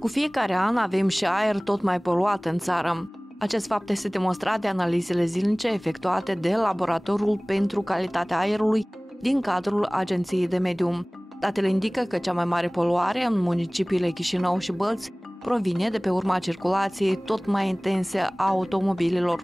Cu fiecare an avem și aer tot mai poluat în țară. Acest fapt este demonstrat de analizele zilnice efectuate de Laboratorul pentru Calitatea Aerului din cadrul Agenției de Mediu. Datele indică că cea mai mare poluare în municipiile Chișinău și Bălți provine de pe urma circulației tot mai intense a automobililor.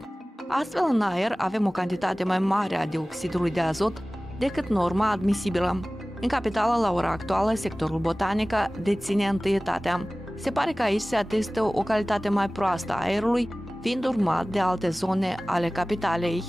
Astfel, în aer avem o cantitate mai mare a dioxidului de azot decât norma admisibilă. În capitală, la ora actuală, sectorul botanică deține întâietatea. Se pare că aici se atestă o calitate mai proastă a aerului, fiind urmat de alte zone ale capitalei.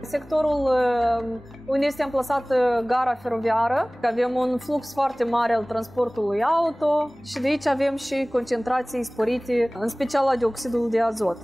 Sectorul uh, unde este amplasată gara feroviară, avem un flux foarte mare al transportului auto și de aici avem și concentrații sporite, în special la dioxidul de azot.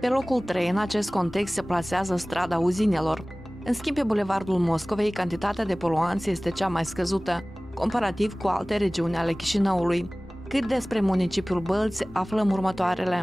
Pe locul 3 în acest context se plasează strada uzinelor. În schimb, pe Bulevardul Moscovei, cantitatea de poluanți este cea mai scăzută, comparativ cu alte regiuni ale Chișinăului. Cât despre municipiul Bălți, aflăm următoarele.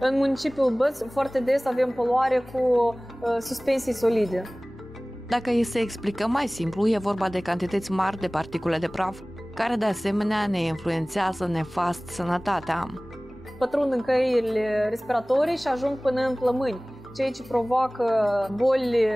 În municipiul Bălți, foarte des avem poluare cu uh, suspensii solide. Dacă e să explicăm mai simplu, e vorba de cantități mari de particule de praf, care de asemenea ne influențează nefast sănătatea. Pătrund în căile respiratorii și ajung până în plămâni, ceea ce provoacă boli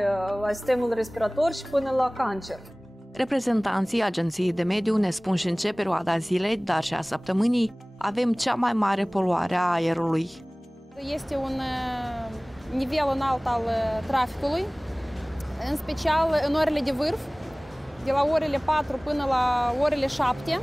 la sistemul respirator și până la cancer. Reprezentanții Agenției de Mediu ne spun și în ce perioada zilei, dar și a săptămânii, avem cea mai mare poluare a aerului. Este un nivel înalt al traficului, în special în orele de vârf, de la orele 4 până la orele 7,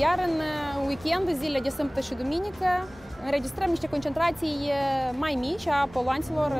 iar în weekend, zile de sâmbătă și duminică, înregistrăm niște concentrații mai mici a poluanților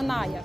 în aer.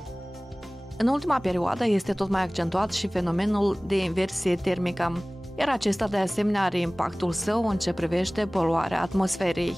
În ultima perioadă este tot mai accentuat și fenomenul de inversie termică, iar acesta de asemenea are impactul său în ce privește poluarea atmosferei.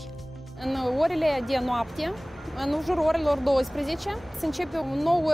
În orele de noapte, în jurul orelor 12, se începe un nou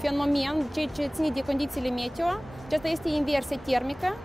fenomen, ceea ce ține de condițiile meteo. Acesta este inversie termică,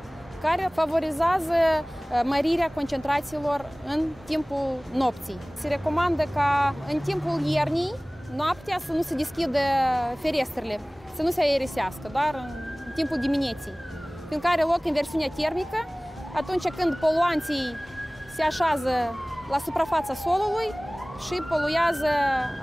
care favorizează mărirea concentrațiilor în timpul nopții. Se recomandă ca în timpul iernii, noaptea să nu se deschidă ferestrele, să nu se aerisească, doar în timpul dimineții. Când are loc inversiunea termică, atunci când poluanții se așează la suprafața solului și poluează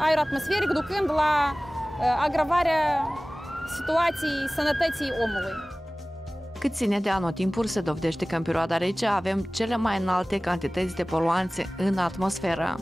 aerul atmosferic, ducând la agravarea situației sănătății omului. Cât ține de anotimpuri, se dovedește că în perioada rece avem cele mai înalte cantități de poluanțe în atmosferă.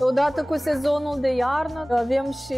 Odată cu sezonul de iarnă avem și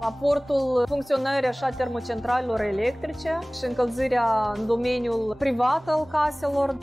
aportul funcționării așa termocentralelor electrice și încălzirea în domeniul privat al caselor.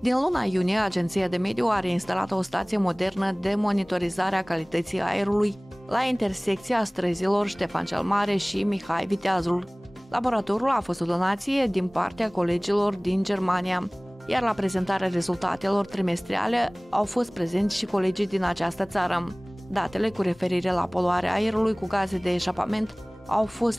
Din luna iunie, Agenția de Mediu are instalat o stație modernă de monitorizare a calității aerului la intersecția străzilor Ștefan cel Mare și Mihai Viteazul. Laboratorul a fost o donație din partea colegilor din Germania iar la prezentarea rezultatelor trimestriale au fost prezenți și colegii din această țară. Datele cu referire la poluarea aerului cu gaze de eșapament au fost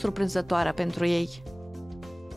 surprinzătoare pentru ei.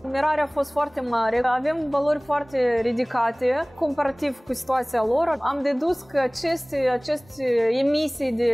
Mirarea a fost foarte mare, avem valori foarte ridicate comparativ cu situația lor. Am dedus că aceste, aceste emisii de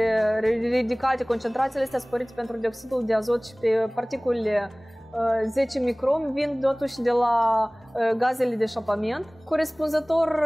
ridicate, concentrațiile astea sporite pentru dioxidul de azot și pe particulele 10 micromi vin totuși de la gazele de eșapament. Corespunzător,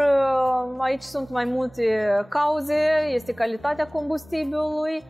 aici sunt mai multe cauze, este calitatea combustibilului,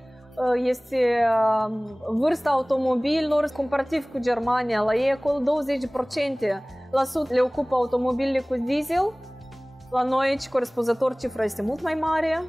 este vârsta automobililor, comparativ cu Germania, la ei acolo 20% la sud le ocupă automobilele cu diesel, la noi aici corespunzător cifra este mult mai mare.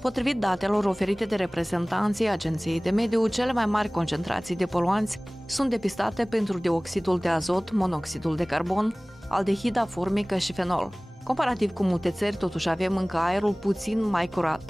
Potrivit datelor oferite de reprezentanții Agenției de Mediu, cele mai mari concentrații de poluanți sunt depistate pentru dioxidul de azot, monoxidul de carbon, aldehida formică și fenol. Comparativ cu multe țări, totuși avem încă aerul puțin mai curat.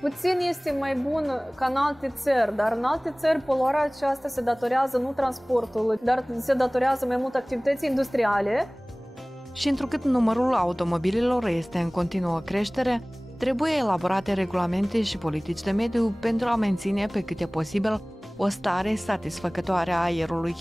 Puțin este mai bun ca în alte țări, dar în alte țări poluarea aceasta se datorează nu transportului, dar se datorează mai mult activității industriale. Și întrucât numărul automobililor este în continuă creștere, trebuie elaborate regulamente și politici de mediu pentru a menține pe cât e posibil o stare satisfăcătoare a aerului.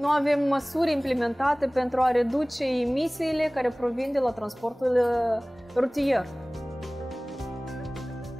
Nu avem măsuri implementate pentru a reduce emisiile care provin de la transportul uh, rutier.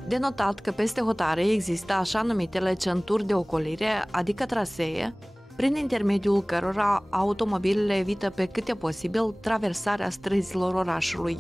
De notat că peste hotare există așa numitele centuri de ocolire, adică trasee, prin intermediul cărora automobilele evită pe cât e posibil traversarea străzilor orașului.